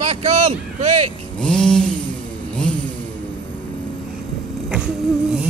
Back on, quick! Mm, mm.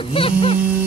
Hum.